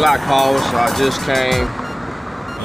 Black Power, so I just came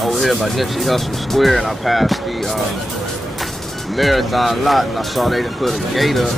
over here by Nipsey Hussle Square and I passed the uh, marathon lot and I saw they didn't put a gate up.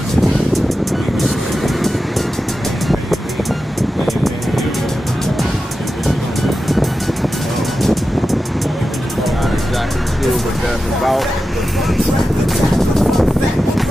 Not exactly sure what that's about.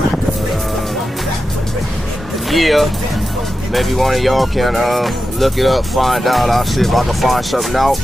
But, uh, yeah, maybe one of y'all can uh, look it up, find out. I'll see if I can find something out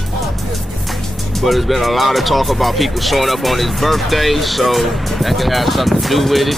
but there's been a lot of talk about people showing up on his birthday, so that can have something to do with it.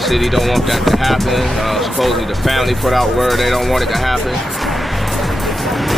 City don't want that to happen. Uh, supposedly the family put out word they don't want it to happen.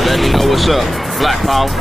Let me know what's up. Black Power.